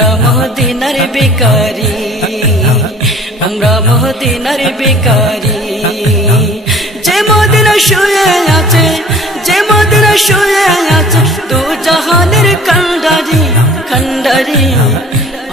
আমরা মহদিনার বেকারি আমরা মহদিনার বেকারি যে মদিনা শুয়ে আছে যে মদিনা শুয়ে আছে দু জাহানের কান্ডারি কান্ডারি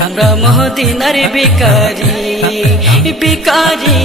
আমরা মহদিনার বেকারি বেকারি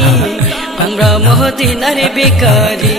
আমরা মহদিনার বেকারি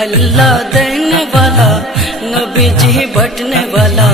আল্লাহ দেন বালা নবীজি বটনে বালা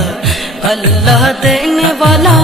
अल्लाह देने वाला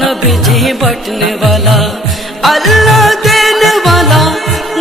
नबी जी बटने वाला। अल्लाह देने वाला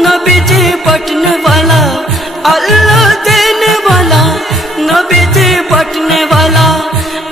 नबी जी बटने वाला। अल्लाह देने वाला नबी जी बटने वाला।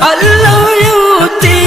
अल्लाह युती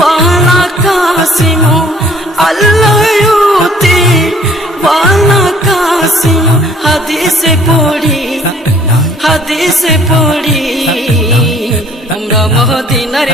वाला कासिमो। अल्लाह युती वाला कासिमो। हदीस पूरी हदीस पूरी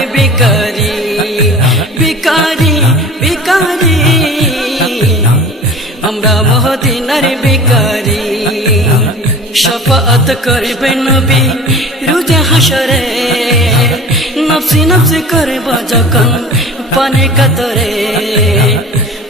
বিকারি বিকারি বিকারি। আমরা মহদিনার বিকারি। শফাত করবে নবী রুজে হাসরে। নফসি নফসি করবা যখন পানে কাতরে।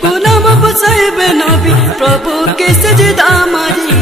গুলাম বসাইবে নবী প্রভু কে সজদা মারি।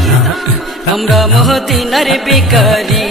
আমরা মহদিনার বিকারি।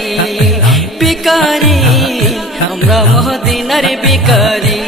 মহদিনার বিকারি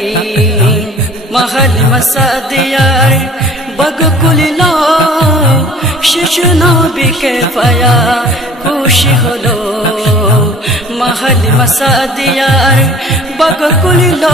মহল মসাদিয়ার বগ কুলিল শিশু নবীকে পায়া খুশি হলো মহল মসাদিয়ার বগ কুলিল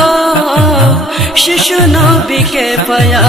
শিশু নবীকে পায়া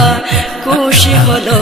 খুশি হলো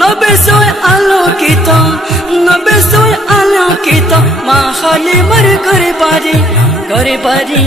নবে সোয় আলোকিত নবে সোয় আলোকিত মা হালিমার করে পারি করে পারি,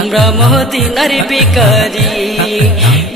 আমরা মহদিনার বিকারি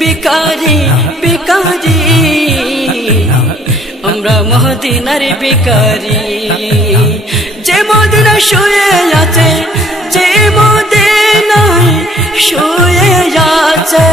বিকারি বিকারি আমরা মহদিনার বিকারি যে মদিনা শুয়ে আছে, যে মদিনায় শুয়ে আছে,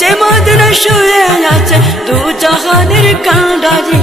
যে মদিনা শুয়ে আছে, দু জাহানের কান্ডারি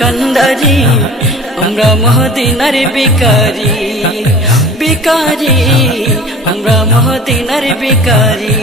কান্ডারি। আমরা মহদিনার বিকারি বিকারি আমরা মহদিনার বিকারি।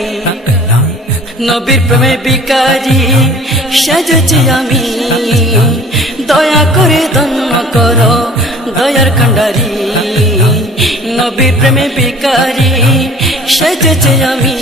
নবীর প্রেমে বিকারি, সাজছি আমি। দয়া করে দন্য করো দয়ার কান্ডারি নবীর প্রেমে বিকারি, সেজেছে আমি।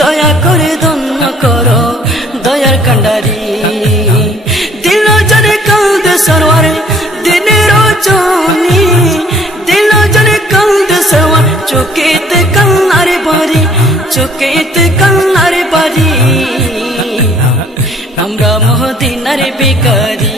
দয়া করে দন্য করো দয়ার কান্ডারি চোখেতে কান্নারে বাড়ি আমরা মহদিনার বেকারি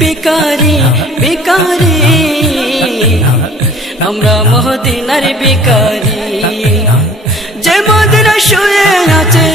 বেকারি বেকারি আমরা মহদিনার বেকারি যে মদিনা শুয়ে আছে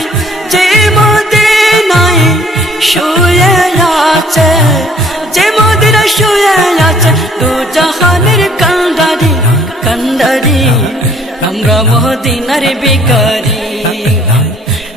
যে মদিনায় শুয়ে আছে যে মদিনা শুয়ে আছে দু জাহানের কান্ডারি কান্ডারি আমরা মহদিনার বেকারি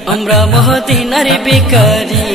আমরা মহদিনার বেকারি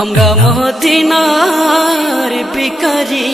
আমরা মহদিনার বেকারি